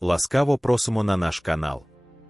Ласкаво просимо на наш канал.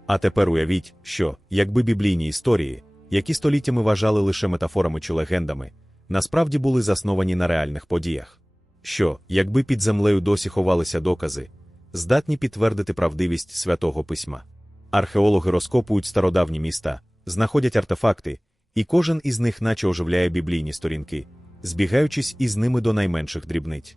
А тепер уявіть, що, якби біблійні історії, які століттями вважали лише метафорами чи легендами, насправді були засновані на реальних подіях. Що, якби під землею досі ховалися докази, здатні підтвердити правдивість святого письма. Археологи розкопують стародавні міста, знаходять артефакти, і кожен із них наче оживляє біблійні сторінки, збігаючись із ними до найменших дрібниць.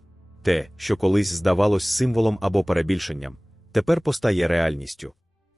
Те, що колись здавалось символом або перебільшенням, тепер постає реальністю.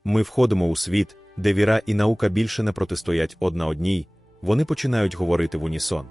Ми входимо у світ, де віра і наука більше не протистоять одна одній, вони починають говорити в унісон.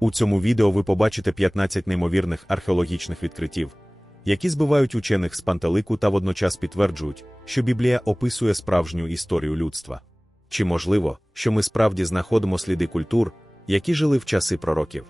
У цьому відео ви побачите 15 неймовірних археологічних відкриттів, які збивають учених з пантелику та водночас підтверджують, що Біблія описує справжню історію людства. Чи можливо, що ми справді знаходимо сліди культур, які жили в часи пророків?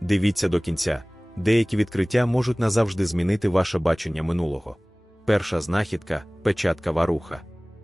Дивіться до кінця, деякі відкриття можуть назавжди змінити ваше бачення минулого. Перша знахідка печатка варуха.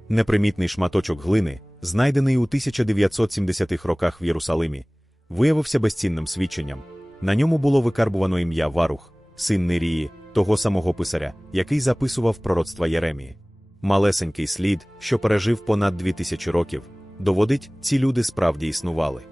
Непримітний шматочок глини, знайдений у 1970-х роках в Єрусалимі, виявився безцінним свідченням. На ньому було викарбувано ім'я Варух, син Нерії, того самого писаря, який записував пророцтва Єремії. Малесенький слід, що пережив понад 2000 років, доводить, ці люди справді існували.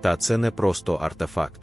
Та це не просто артефакт.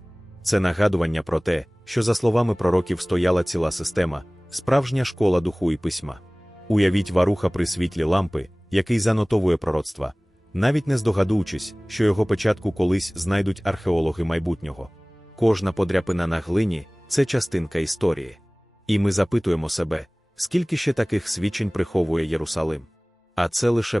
Це нагадування про те, що, за словами пророків, стояла ціла система, справжня школа духу і письма. Уявіть варуха при світлі лампи, який занотовує пророцтва, навіть не здогадуючись, що його печатку колись знайдуть археологи майбутнього. Кожна подряпина на глині це частинка історії. І ми запитуємо себе, скільки ще таких свідчень приховує Єрусалим. А це лише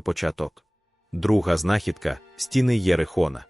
початок. Друга знахідка стіни Єрихона.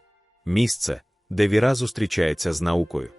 Місце, де віра зустрічається з наукою.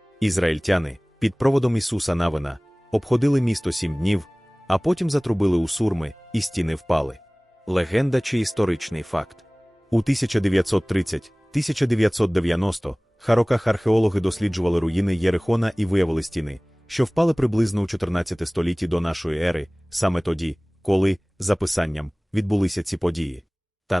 Ізраїльтяни під проводом Ісуса Навина обходили місто сім днів, а потім затрубили у сурми, і стіни впали. Легенда чи історичний факт. У 1930-1990 роках археологи досліджували руїни Єрихона і виявили стіни, що впали приблизно у 14 столітті до нашої ери, саме тоді, коли, за писанням, відбулися ці події. Та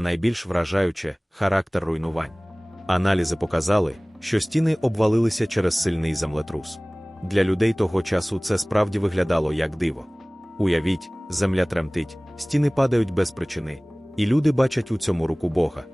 найбільш вражаюче характер руйнувань. Аналізи показали, що стіни обвалилися через сильний землетрус. Для людей того часу це справді виглядало як диво. Уявіть, земля тремтить, стіни падають без причини, і люди бачать у цьому руку Бога.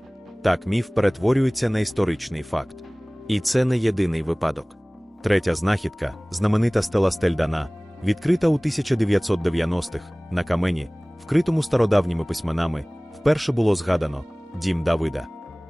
Так міф перетворюється на історичний факт. І це не єдиний випадок. Третя знахідка, знаменита стела Стельдана, відкрита у 1990-х на камені, вкритому стародавніми письменами, вперше було згадано Дім Давида.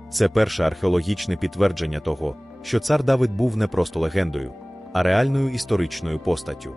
Це перше археологічне підтвердження того, що цар Давид був не просто легендою, а реальною історичною постаттю.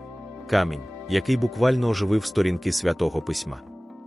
Камінь, який буквально оживив сторінки святого письма.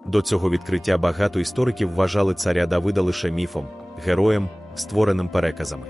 До цього відкриття багато істориків вважали царя Давида лише міфом, героєм, створеним переказами.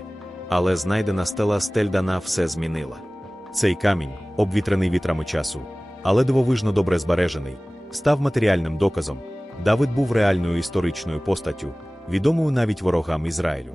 Але знайдена стела Стельдана все змінила. Цей камінь, обвітрений вітрами часу, але дивовижно добре збережений, став матеріальним доказом. Давид був реальною історичною постаттю, відомою навіть ворогам Ізраїлю.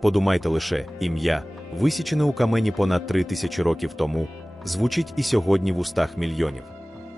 Подумайте лише, ім'я, висічене у камені понад три тисячі років тому, звучить і сьогодні в устах мільйонів.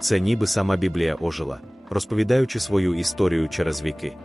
Це ніби сама Біблія ожила, розповідаючи свою історію через віки.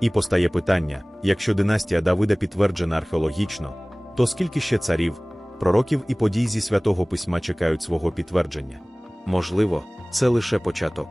І постає питання: якщо династія Давида підтверджена археологічно, то скільки ще царів, пророків і подій зі святого письма чекають свого підтвердження? Можливо, це лише початок.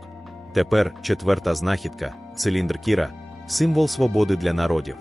Тепер четверта знахідка циліндр Кіра, символ свободи для народів.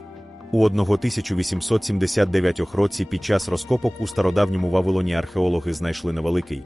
У 1879 році під час розкопок у стародавньому Вавилоні археологи знайшли невеликий,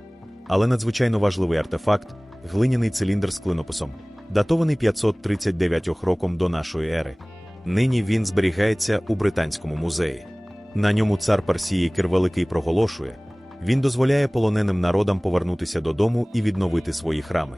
але надзвичайно важливий артефакт глиняний циліндр з клинописом, датований 539 роком до нашої ери. Нині він зберігається у Британському музеї. На ньому цар Персії Кир проголошує, він дозволяє полоненим народам повернутися додому і відновити свої храми.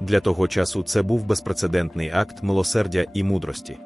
Для того часу це був безпрецедентний акт милосердя і мудрості.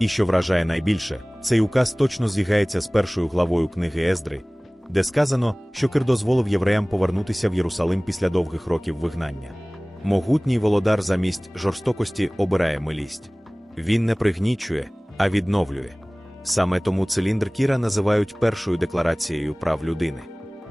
І що вражає найбільше, цей указ точно зігається з першою главою книги Ездри, де сказано, що Кир дозволив євреям повернутися в Єрусалим після довгих років вигнання. Могутній володар замість жорстокості обирає милість. Він не пригнічує, а відновлює. Саме тому циліндр Кіра називають першою декларацією прав людини.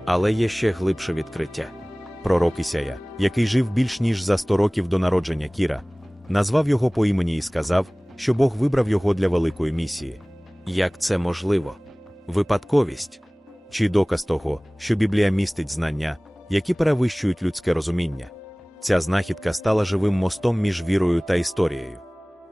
Але є ще глибше відкриття. Пророк Ісая, який жив більш ніж за 100 років до народження Кіра, назвав його по імені і сказав, що Бог вибрав його для великої місії. Як це можливо? Випадковість чи доказ того, що Біблія містить знання, які перевищують людське розуміння? Ця знахідка стала живим мостом між вірою та історією.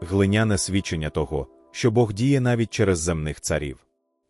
Глиняне свідчення того, що Бог діє навіть через земних царів.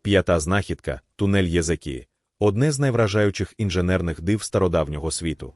П'ята знахідка тунель Єзекі одне з найвражаючих інженерних див стародавнього світу.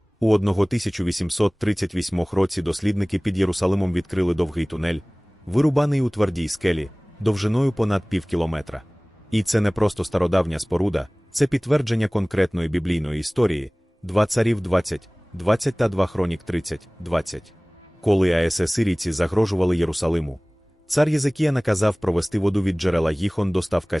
У 1838 році дослідники під Єрусалимом відкрили довгий тунель, вирубаний у твердій скелі, довжиною понад пів кілометра. І це не просто стародавня споруда, це підтвердження конкретної біблійної історії, два царів 20, 20 та два хронік 30, 20. Коли АССирійці загрожували Єрусалиму, цар Єзекія наказав провести воду від джерела Гіхон до ставка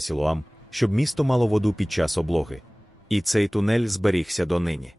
Сілоам, щоб місто мало воду під час облоги. І цей тунель зберігся донині.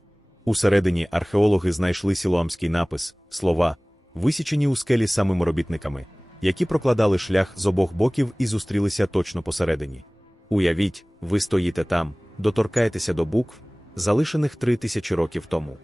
Усередині археологи знайшли сілоамський напис, слова, висічені у скелі самими робітниками, які прокладали шлях з обох боків і зустрілися точно посередині. Уявіть, ви стоїте там, доторкаєтеся до букв, залишених три тисячі років тому.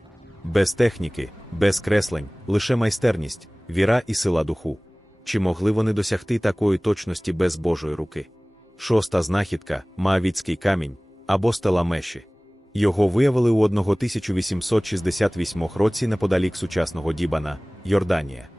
Без техніки, без креслень, лише майстерність, віра і сила духу. Чи могли вони досягти такої точності без Божої руки? Шоста знахідка Маавіцький камінь або стела Меші. Його виявили у 1868 році неподалік сучасного Дібана, Йорданія.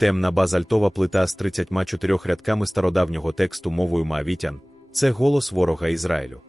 Темна базальтова плита з 34 рядками стародавнього тексту мовою Маавітян це голос ворога Ізраїлю.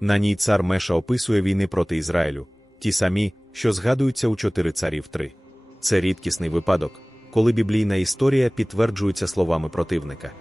На ній цар Меша описує війни проти Ізраїлю, ті самі, що згадуються у чотири царів три. Це рідкісний випадок, коли біблійна історія підтверджується словами противника.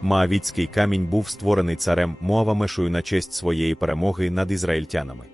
Маавіцький камінь був створений царем Моавамешою на честь своєї перемоги над ізраїльтянами.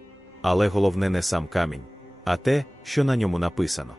Але головне не сам камінь, а те, що на ньому написано.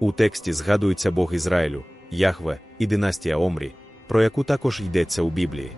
У тексті згадується Бог Ізраїлю, Яхве і династія Омрі, про яку також йдеться у Біблії.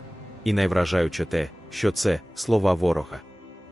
І найвражаюче те, що це слова ворога.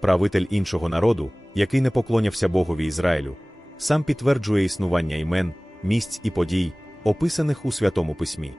Правитель іншого народу, який не поклонявся Богові Ізраїлю, сам підтверджує існування імен, місць і подій, описаних у Святому Письмі.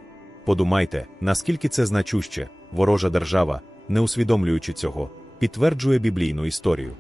Подумайте, наскільки це значуще, ворожа держава, не усвідомлюючи цього, підтверджує біблійну історію.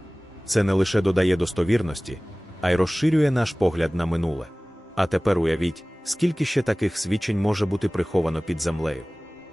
Це не лише додає достовірності, а й розширює наш погляд на минуле. А тепер уявіть, скільки ще таких свідчень може бути приховано під землею.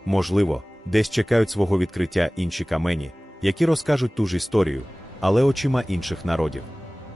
Можливо, десь чекають свого відкриття інші камені, які розкажуть ту ж історію, але очима інших народів.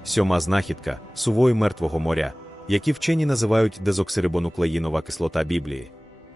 Сьома знахідка сувої мертвого моря, які вчені називають дезоксирибонуклеїнова кислота Біблії.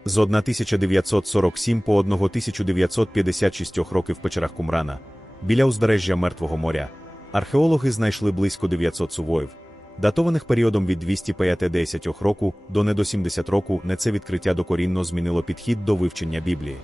З 1947 по 1956 років в печерах Кумрана, біля узбережжя Мертвого моря, археологи знайшли близько 900 сувоїв, датованих періодом від 250 року до не до 70 року, не це відкриття докорінно змінило підхід до вивчення Біблії.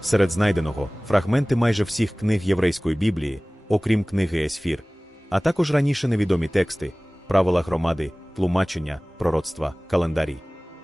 Серед знайденого фрагменти майже всіх книг єврейської Біблії, окрім книги Есфір, а також раніше невідомі тексти, правила громади, тлумачення, пророцтва, календарі.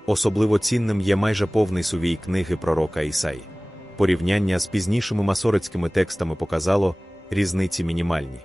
Особливо цінним є майже повний сувій книги пророка Ісаї. Порівняння з пізнішими масорицькими текстами показало різниці мінімальні.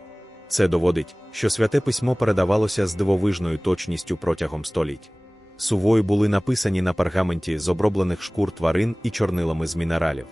Це доводить, що святе письмо передавалося з дивовижною точністю протягом століть. Сувої були написані на пергаменті з оброблених шкур тварин і чорнилами з мінералів.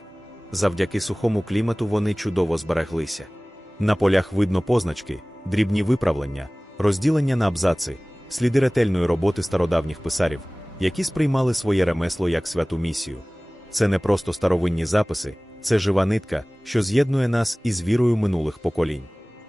Завдяки сухому клімату вони чудово збереглися. На полях видно позначки, дрібні виправлення, розділення на абзаци, сліди ретельної роботи стародавніх писарів, які сприймали своє ремесло як святу місію. Це не просто старовинні записи, це жива нитка, що з'єднує нас із вірою минулих поколінь.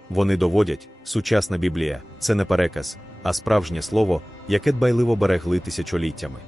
Вони доводять, сучасна Біблія це не переказ, а справжнє слово, яке дбайливо берегли тисячоліттями.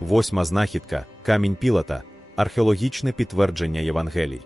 Восьма знахідка камінь Пілата, археологічне підтвердження Євангелій.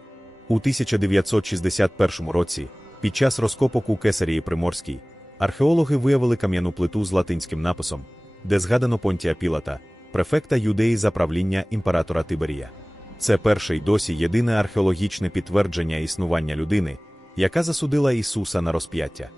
У 1961 році, під час розкопок у Кесарії Приморській, археологи виявили кам'яну плиту з латинським написом, де згадано Понтія Пілата, префекта юдеї за правління імператора Тиберія. Це перше й досі єдине археологічне підтвердження існування людини, яка засудила Ісуса на розп'яття.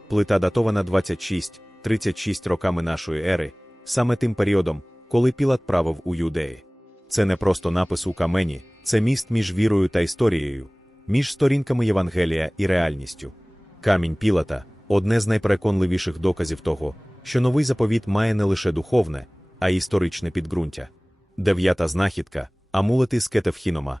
Плита датована 26-36 роками нашої ери, саме тим періодом, коли Пілат правив у юдеї. Це не просто напис у камені, це міст між вірою та історією, між сторінками Євангелія і реальністю. Камінь Пілата одне з найпереконливіших доказів того, що новий заповіт має не лише духовне, а й історичне підґрунтя. Дев'ята знахідка амулети з кетевхінома,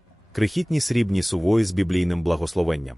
крихітні срібні сувої з біблійним благословенням.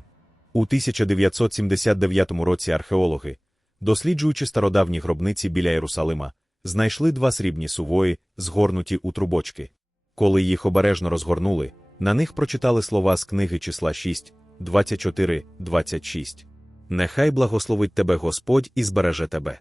У 1979 році археологи, досліджуючи стародавні гробниці біля Єрусалима, знайшли два срібні сувої, згорнуті у трубочки. Коли їх обережно розгорнули, на них прочитали слова з книги числа 6, 24, 26. Нехай благословить тебе Господь і збереже тебе.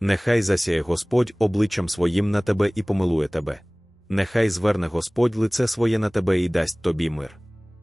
Нехай засяє Господь обличчям своїм на тебе і помилує тебе. Нехай зверне Господь лице своє на тебе і дасть тобі мир.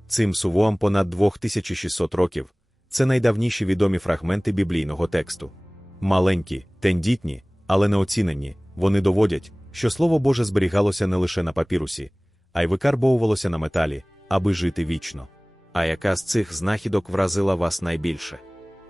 Цим сувоам понад 2600 років. Це найдавніші відомі фрагменти біблійного тексту. Маленькі, тендітні, але неоцінені, вони доводять, що Слово Боже зберігалося не лише на папірусі, а й викарбовувалося на металі, аби жити вічно. А яка з цих знахідок вразила вас найбільше?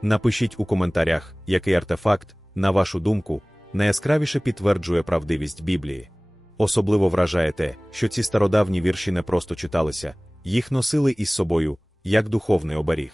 Напишіть у коментарях, який артефакт, на вашу думку, найяскравіше підтверджує правдивість Біблії. Особливо вражає те, що ці стародавні вірші не просто читалися, їх носили із собою, як духовний оберіг.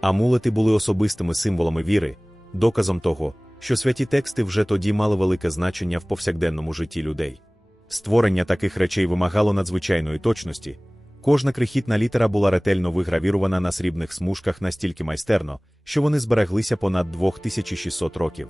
Амулети були особистими символами віри, доказом того, що святі тексти вже тоді мали велике значення в повсякденному житті людей. Створення таких речей вимагало надзвичайної точності. Кожна крихітна літера була ретельно вигравірована на срібних смужках настільки майстерно, що вони збереглися понад 2600 років.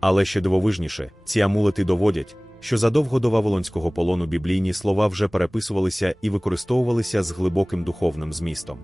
Але ще дивовижніше, ці амулети доводять, що задовго до Вавилонського полону біблійні слова вже переписувалися і використовувалися з глибоким духовним змістом.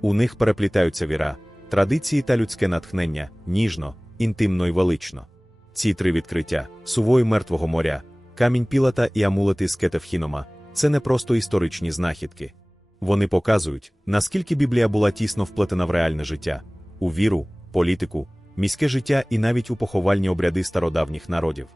У них переплітаються віра, традиції та людське натхнення ніжно, інтимно і велично. Ці три відкриття сувої мертвого моря, камінь пілата і амулети з Кетевхінома це не просто історичні знахідки. Вони показують, наскільки Біблія була тісно вплетена в реальне життя, у віру, політику, міське життя і навіть у поховальні обряди стародавніх народів.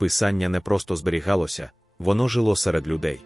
Писання не просто зберігалося, воно жило серед людей.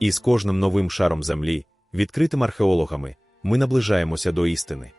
І з кожним новим шаром землі, відкритим археологами, ми наближаємося до істини.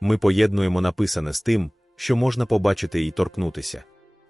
Ми поєднуємо написане з тим, що можна побачити і торкнутися.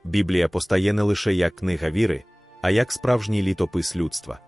Біблія постає не лише як книга віри, а як справжній літопис людства.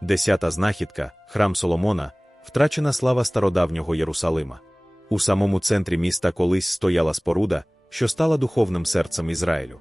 Десята знахідка, храм Соломона, втрачена слава стародавнього Єрусалима. У самому центрі міста колись стояла споруда, що стала духовним серцем Ізраїлю.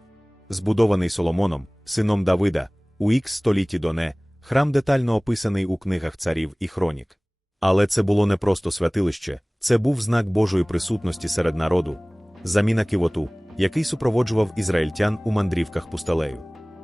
Збудований Соломоном, сином Давида, у ікс столітті Доне, храм детально описаний у книгах царів і хронік. Але це було не просто святилище, це був знак Божої присутності серед народу, заміна кивоту, який супроводжував ізраїльтян у мандрівках пустелею.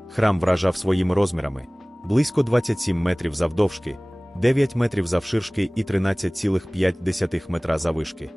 Храм вражав своїми розмірами близько 27 метрів завдовжки, 9 метрів завширшки і 13,5 метра завишки.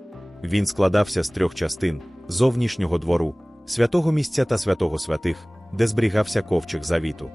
Він складався з трьох частин зовнішнього двору, святого місця та святого святих, де зберігався ковчег завіту.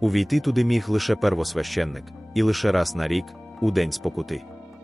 Увійти туди міг лише первосвященник, і лише раз на рік, у день спокути.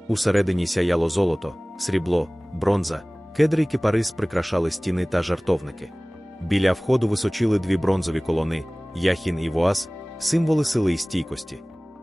Усередині сяяло золото, срібло, бронза, кедри й кипарис прикрашали стіни та жартовники. Біля входу височили дві бронзові колони, яхін і воас, символи сили й стійкості.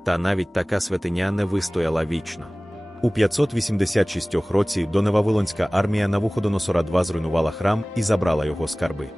Та навіть така святиня не вистояла вічно. У 586 році доневавилонська армія Навуходоносора II зруйнувала храм і забрала його скарби.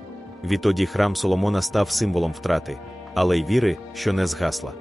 Відтоді храм Соломона став символом втрати, але й віри, що не згасла.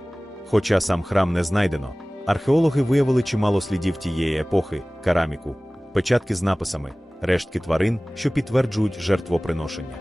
Хоча сам храм не знайдено, археологи виявили чимало слідів тієї епохи, кераміку, печатки з написами, рештки тварин, що підтверджують жертвоприношення.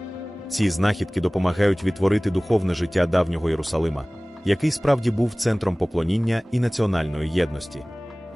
Ці знахідки допомагають відтворити духовне життя давнього Єрусалима, який справді був центром поклоніння і національної єдності.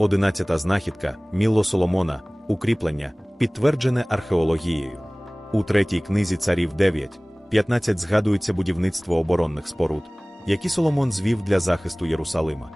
Одинадцята знахідка Мілло Соломона, укріплення, підтверджене археологією. У третій книзі царів 9, 15 згадується будівництво оборонних споруд, які Соломон звів для захисту Єрусалима.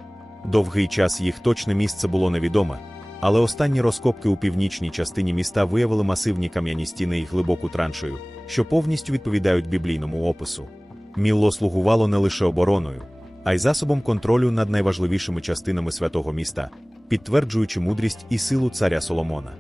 Довгий час їх точне місце було невідоме, але останні розкопки у північній частині міста виявили масивні кам'яні стіни і глибоку траншею, що повністю відповідають біблійному опису. Мілло слугувало не лише обороною, а й засобом контролю над найважливішими частинами святого міста, підтверджуючи мудрість і силу царя Соломона.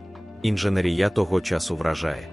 Інженерія того часу вражає.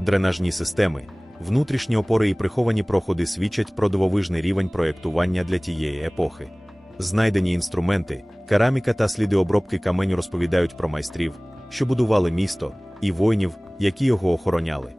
Дренажні системи, внутрішні опори і приховані проходи свідчать про дивовижний рівень проєктування для тієї епохи. Знайдені інструменти, кераміка та сліди обробки каменю розповідають про майстрів, що будували місто, і воїнів, які його охороняли.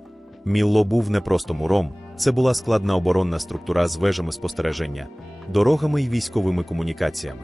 Мілло був не просто муром, це була складна оборонна структура з вежами спостереження, дорогами і військовими комунікаціями.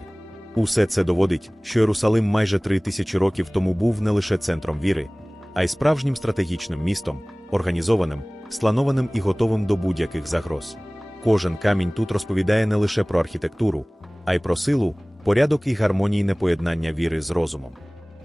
Усе це доводить, що Єрусалим майже три тисячі років тому був не лише центром віри, а й справжнім стратегічним містом, організованим, сланованим і готовим до будь-яких загроз. Кожен камінь тут розповідає не лише про архітектуру, а й про силу, порядок і гармонійне поєднання віри з розумом.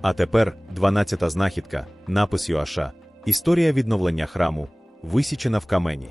А тепер дванадцята знахідка, напис Йоаша, історія відновлення храму, висічена в камені.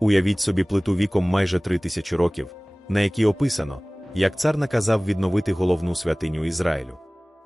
Уявіть собі плиту віком майже три тисячі років, на якій описано, як цар наказав відновити головну святиню Ізраїлю.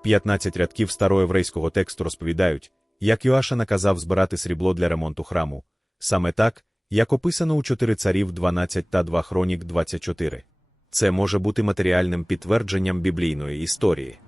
15 рядків староєврейського тексту розповідають, як Йоаша наказав збирати срібло для ремонту храму, саме так, як описано у 4 царів 12 та 2 хронік 24. Це може бути матеріальним підтвердженням біблійної історії.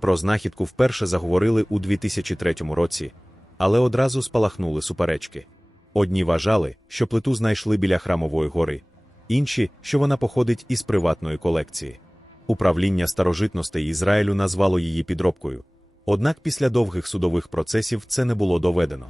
Про знахідку вперше заговорили у 2003 році, але одразу спалахнули суперечки. Одні вважали, що плиту знайшли біля храмової гори, інші, що вона походить із приватної колекції. Управління старожитностей Ізраїлю назвало її підробкою. Однак після довгих судових процесів це не було доведено.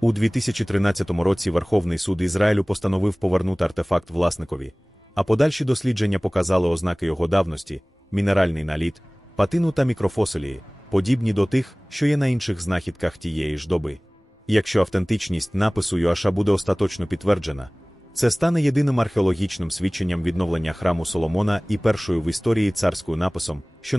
У 2013 році Верховний суд Ізраїлю постановив повернути артефакт власникові, а подальші дослідження показали ознаки його давності, мінеральний наліт, патину та мікрофосилії, подібні до тих, що є на інших знахідках тієї ж доби. Якщо автентичність напису Йоаша буде остаточно підтверджена, це стане єдиним археологічним свідченням відновлення храму Соломона і першою в історії царською написом, що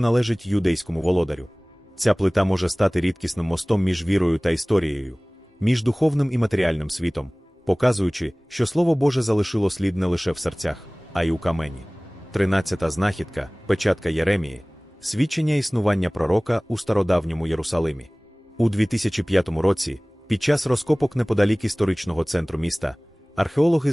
належить юдейському володарю. Ця плита може стати рідкісним мостом між вірою та історією, між духовним і матеріальним світом, показуючи, що Слово Боже залишило слід не лише в серцях, а й у камені. Тринадцята знахідка, печатка Єремії, свідчення існування пророка у стародавньому Єрусалимі. У 2005 році, під час розкопок неподалік історичного центру міста, археологи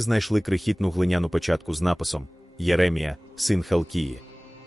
знайшли крихітну глиняну печатку з написом Єремія, син Хелкії.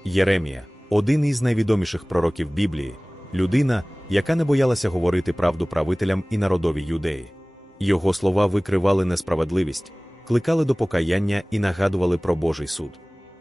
Єремія один із найвідоміших пророків Біблії, людина, яка не боялася говорити правду правителям і народові юдеї. Його слова викривали несправедливість, кликали до покаяння і нагадували про Божий суд.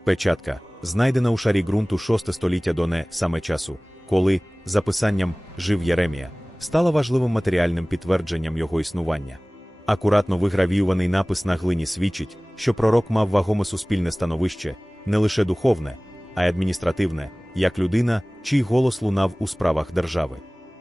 Печатка, знайдена у шарі ґрунту 6 століття до не саме часу, коли, за писанням жив Єремія, стала важливим матеріальним підтвердженням його існування. Акуратно вигравіюваний напис на глині свідчить, що пророк мав вагоме суспільне становище, не лише духовне, а й адміністративне, як людина, чий голос лунав у справах держави.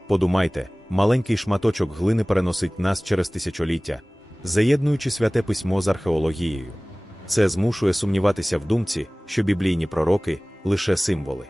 Подумайте, маленький шматочок глини переносить нас через тисячоліття, заєднуючи святе письмо з археологією. Це змушує сумніватися в думці, що біблійні пророки лише символи.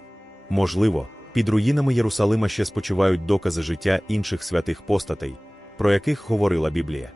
Можливо, під руїнами Єрусалима ще спочивають докази життя інших святих постатей, про яких говорила Біблія.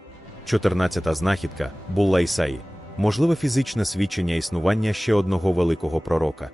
14-та знахідка була Ісаї, можливе фізичне свідчення існування ще одного великого пророка.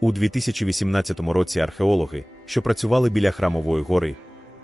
У 2018 році археологи, що працювали біля храмової гори,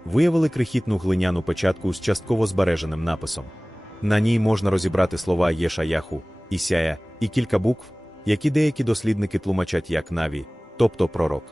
виявили крихітну глиняну печатку з частково збереженим написом. На ній можна розібрати слова Єшаяху, Ісяя і кілька букв, які деякі дослідники тлумачать як наві, тобто пророк.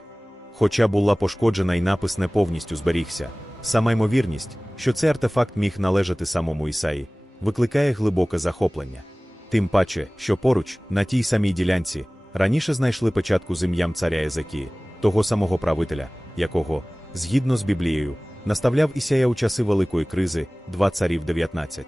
Хоча була пошкоджена і напис не повністю зберігся, сама ймовірність, що цей артефакт міг належати самому Ісаї, викликає глибоке захоплення. Тим паче, що поруч, на тій самій ділянці, раніше знайшли печатку з царя Езекії, того самого правителя, якого, згідно з Біблією, наставляв Ісая у часи Великої кризи, два царів 19.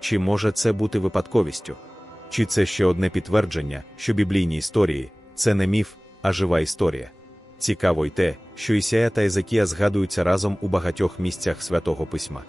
Чи може це бути випадковістю? Чи це ще одне підтвердження, що біблійні історії це не міф, а жива історія? Цікаво й те, що Ісая та Езекія згадуються разом у багатьох місцях святого письма.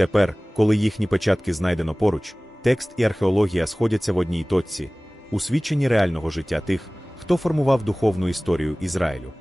Тепер, коли їхні печатки знайдено поруч, текст і археологія сходяться в одній точці, у свідченні реального життя тих, хто формував духовну історію Ізраїлю.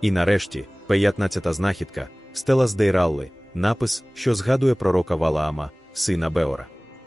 І нарешті, 15-та знахідка, стела з Дейралли, напис, що згадує пророка Валаама, сина Беора.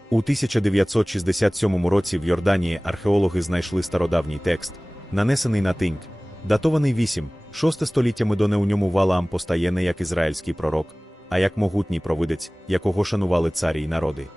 У 1967 році в Йорданії археологи знайшли стародавній текст, нанесений на тиньк, датований 8, 6 століттями до не у ньому Валаам постає не як ізраїльський пророк, а як могутній провидець, якого шанували царі й народи.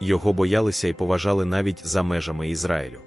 Його боялися і поважали навіть за межами Ізраїлю.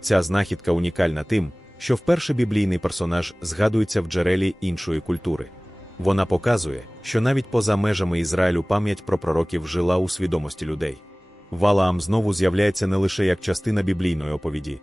Ця знахідка унікальна тим, що вперше біблійний персонаж згадується в джерелі іншої культури. Вона показує, що навіть поза межами Ізраїлю пам'ять про пророків жила у свідомості людей. Валаам знову з'являється не лише як частина біблійної оповіді,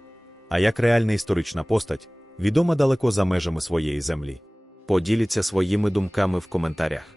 а як реальна історична постать, відома далеко за межами своєї землі. Поділіться своїми думками в коментарях.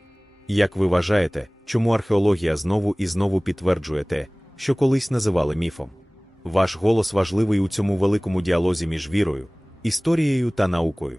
Як ви вважаєте, чому археологія знову і знову підтверджує те, що колись називали міфом? Ваш голос важливий у цьому великому діалозі між вірою, історією та наукою.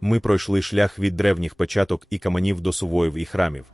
Ми пройшли шлях від древніх печаток і каменів до сувоїв і храмів,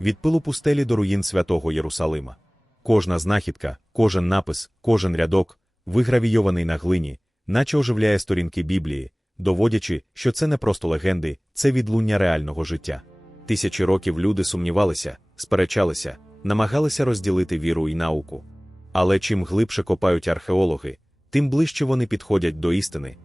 від пилу пустелі до руїн святого Єрусалима. Кожна знахідка, кожен напис, кожен рядок, вигравійований на глині, наче оживляє сторінки Біблії, доводячи, що це не просто легенди, це відлуння реального життя. Тисячі років люди сумнівалися, сперечалися, намагалися розділити віру і науку. Але чим глибше копають археологи, тим ближче вони підходять до істини,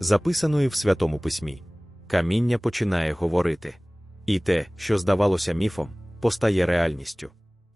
записаної в Святому Письмі. Каміння починає говорити. І те, що здавалося міфом, постає реальністю.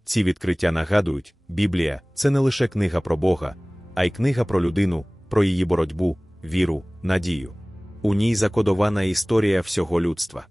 Ці відкриття нагадують, Біблія це не лише книга про Бога, а й книга про людину, про її боротьбу, віру, надію. У ній закодована історія всього людства.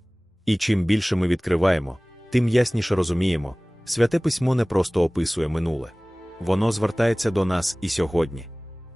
І чим більше ми відкриваємо, тим ясніше розуміємо, святе письмо не просто описує минуле, воно звертається до нас і сьогодні.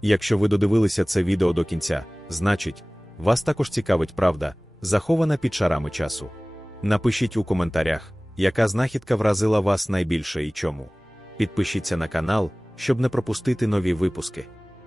Якщо ви додивилися це відео до кінця, значить, вас також цікавить правда, захована під шарами часу. Напишіть у коментарях, яка знахідка вразила вас найбільше і чому. Підпишіться на канал, щоб не пропустити нові випуски.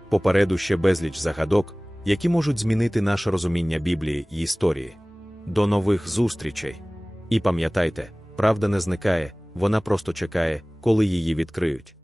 Попереду ще безліч загадок, які можуть змінити наше розуміння Біблії і історії. До нових зустрічей! І пам'ятайте, правда не зникає, вона просто чекає, коли її відкриють.